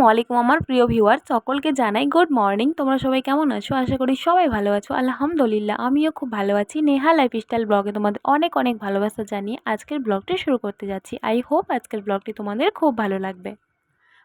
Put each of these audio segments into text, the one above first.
আসসালামু আলাইকুম আমার প্রিয় ভিউয়ার। সকলকে জানাই গুড মর্নিং। তোমরা সবাই কেমন আছো? আশা করি সবাই ভালো আছো। আলহামদুলিল্লাহ, আমিও খুব ভালো আছি। নেহা লাইফ স্টাইল ব্লগে তোমাদের অনেক অনেক ভালোবাসা জানিয়ে আজকের ব্লগটি শুরু করতে যাচ্ছি। আই হোপ আজকের ব্লগটি তোমাদের খুব ভালো লাগবে।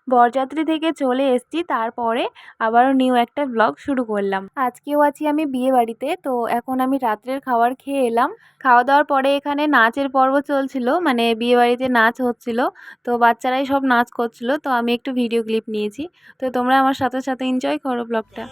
বরযাত্রী থেকে চলে এসছি। তারপরে আবারও নিউ একটা ব্লগ শুরু করলাম। আজকেও আছি আমি বিয়ে বাড়িতে। তো এখন আমি রাত্রের খাবার খেয়ে এলাম। খাওয়া দাওয়ার পরে এখানে নাচের পর্ব চলছিল। মানে বিয়ে বাড়িতে নাচ হচ্ছিল। তো বাচ্চারাই সব নাচ করছিল। তো আমি একটু ভিডিও ক্লিপ নিয়েছি। তো তোমরা আমার সাথে সাথে এনজয় করো ব্লগটা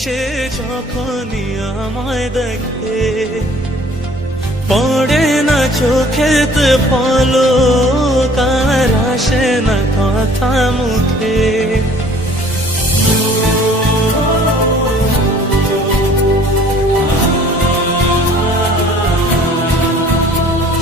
সে যখনই আমায় দেখে পড়ে না চোখেতে পলো কার আসে না কথা মুখে।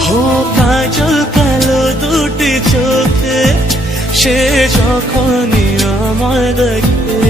হো, কাজল কালো দুটি চোখে, সে যখনই আমায় দেখে।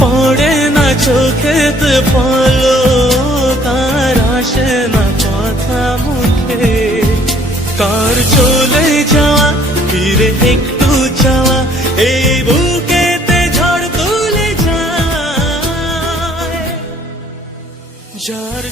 পড়ে না চোখেতে পলো তার আসে না কথা মুখে। কার চলে যাওয়া, ফিরে একটু যাওয়া এই বুকেতে ঝড় তুলে যার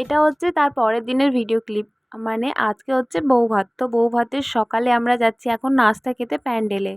এটা হচ্ছে তার পরের দিনের ভিডিও ক্লিপ মানে আজকে হচ্ছে বউ ভাত তো বউ ভাতের সকালে আমরা যাচ্ছি এখন নাস্তা খেতে প্যান্ডেলে।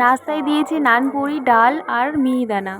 নাস্তায় দিয়েছি নানপুরি ডাল আর মিহিদানা।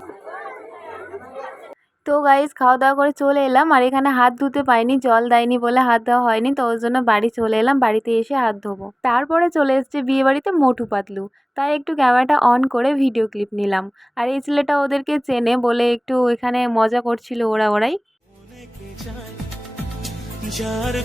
তো গাইজ খাওয়া দাওয়া করে চলে এলাম। আর এখানে হাত ধুতে পাইনি জল দেয়নি বলে হাত দেওয়া হয়নি, তো ওই জন্য বাড়ি চলে এলাম, বাড়িতে এসে হাত ধোবো। তারপরে চলে এসছে বিয়ে বাড়িতে মোটু পাতলু। তাই একটু ক্যামেরাটা অন করে ভিডিও ক্লিপ নিলাম। আর এই ছেলেটা ওদেরকে চেনে বলে একটু এখানে মজা করছিল ওরা ওরাই।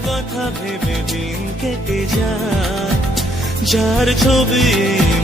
কথা যার ছবি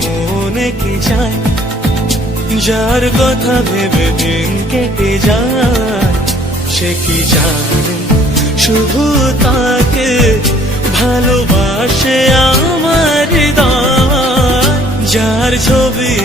মনে কে যায় যার কথা ভেবে দিন কেটে যায়, সে কি জানে? শুধু তাকে ভালোবাসে আমার দা যার ছবি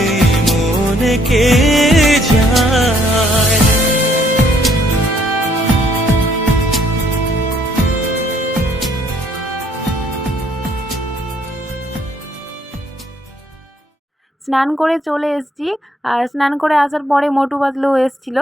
মনে কে স্নান করে চলে এসেছি। আর স্নান করে আসার পরে মোটু পাতলু এসেছিল।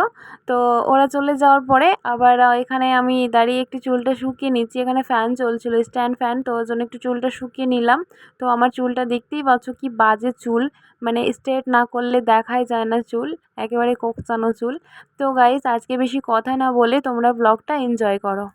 তো ওরা চলে যাওয়ার পরে আবার এখানে আমি দাঁড়িয়ে একটু চুলটা শুকিয়ে নিচ্ছি। এখানে ফ্যান চলছিল, স্ট্যান্ড ফ্যান। তো ওই জন্য একটু চুলটা শুকিয়ে নিলাম। তো আমার চুলটা দেখতেই পাচ্ছ কি বাজে চুল। মানে স্ট্রেট না করলে দেখাই যায় না চুল। একেবারে কোকচানো চুল। তো গাইস আজকে বেশি কথা না বলে তোমরা ব্লগটা এনজয় করো।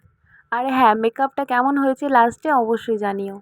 আর হ্যাঁ মেকআপটা কেমন হয়েছে লাস্টে অবশ্যই জানিও।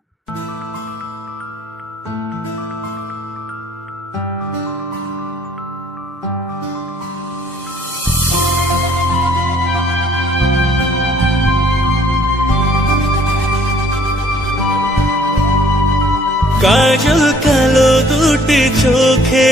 কাজল কালো দুটি চোখে,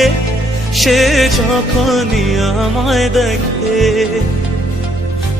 সে যখনই আমায় দেখে।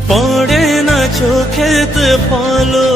পড়ে না চোখেতে পলো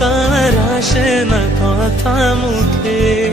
কার আসে না কথা মুখে।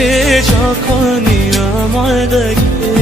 সে যখনই আমায় দেখে।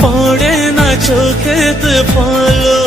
পড়ে না চোখেতে পলো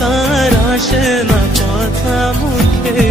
কার আসে না কথা মুখে।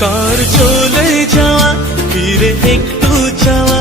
কার চলে যাওয়া, ফিরে একটু যাওয়া,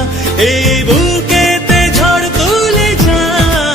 এই বুকেতে ঝড় তুলে যায়।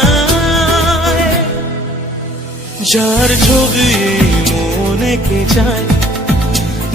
যার ছবি মনে কে যায়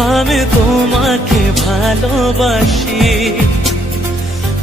আমি তোমাকে ভালোবাসি।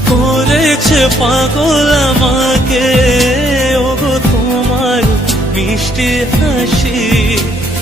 করেছে পাগল আমাকে, ওগো তোমার মিষ্টি হাসি।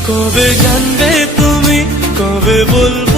কবে জানবে তুমি, কবে বলব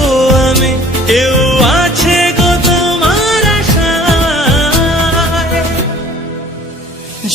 আমি? কেউ আছে গো তোমার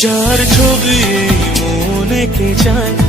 যার ছবি মনে কে যায়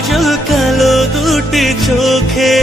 চোখে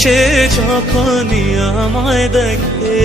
সে যখনই আমায় দেখে,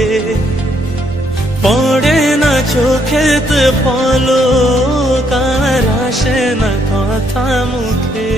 পড়ে না চোখেতে পলো কার আসে না কথা মুখে।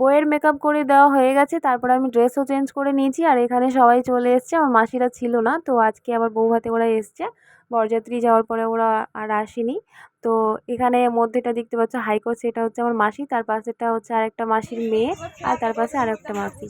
বইয়ের মেকআপ করে দেওয়া হয়ে গেছে, তারপর আমি ড্রেসও চেঞ্জ করে নিয়েছি, আর এখানে সবাই চলে এসছে, আমার মাসিরা ছিল না, তো আজকে আবার বউ হাতে ওরা এসছে। বরযাত্রী যাওয়ার পরে ওরা আর আসেনি। তো এখানে মধ্যেটা দেখতে পাচ্ছ হাইকোর্ট সেটা হচ্ছে আমার মাসি, তার পাশেটা হচ্ছে আরেকটা মাসির মেয়ে আর তার পাশে মাসি।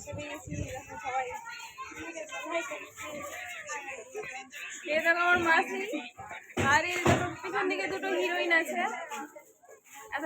মাসি, আর আর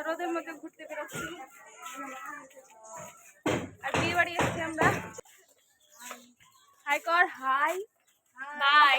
বাড়ি এসেছি আমরা। হাই কর হাই বাই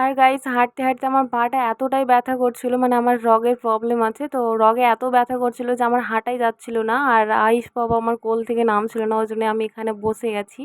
আর গাইস হাঁটতে হাঁটতে আমার পাটা এতটাই ব্যথা করছিল মানে আমার রগের প্রবলেম আছে, তো রগে এত ব্যথা করছিল যে আমার হাঁটাই যাচ্ছিল না, আর আইস বাবা আমার কোল থেকে নামছিল না, ওই জন্য আমি এখানে বসে গেছি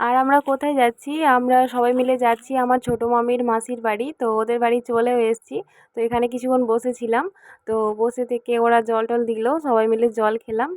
আর আমরা কোথায় যাচ্ছি? আমরা সবাই মিলে যাচ্ছি আমার ছোটো মামির মাসির বাড়ি, তো ওদের বাড়ি চলেও এসেছি, তো এখানে কিছুক্ষণ বসেছিলাম, তো বসে থেকে ওরা জল টল দিল, সবাই মিলে জল খেলাম।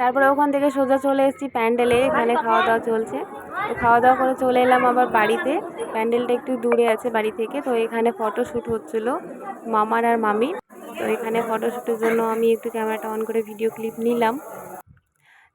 তারপরে ওখান থেকে সোজা চলে এসেছি প্যান্ডেলে, এখানে খাওয়া দাওয়া চলছে। তো খাওয়া দাওয়া করে চলে এলাম আবার বাড়িতে। প্যান্ডেলটা একটু দূরে আছে বাড়ি থেকে, তো এখানে ফটোশ্যুট হচ্ছিল মামার আর মামি তো এখানে ফটোশ্যুটের জন্য আমি একটু ক্যামেরাটা অন করে ভিডিও ক্লিপ নিলাম।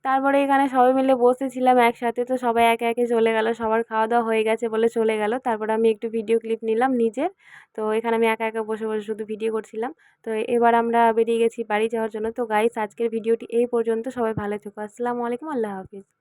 তারপরে এখানে সবাই মিলে বসেছিলাম একসাথে, তো সবাই একে একে চলে গেল, সবার খাওয়া দাওয়া হয়ে গেছে বলে চলে গেল। তারপরে আমি একটু ভিডিও ক্লিপ নিলাম নিজের, তো এখানে আমি একা একা বসে বসে শুধু ভিডিও করছিলাম। তো এবার আমরা বেরিয়ে গেছি বাড়ি যাওয়ার জন্য। তো গাইস আজকের ভিডিওটি এই পর্যন্ত। সবাই ভালো থেকো। আসসালামু আলাইকুম। আল্লাহ হাফিজ।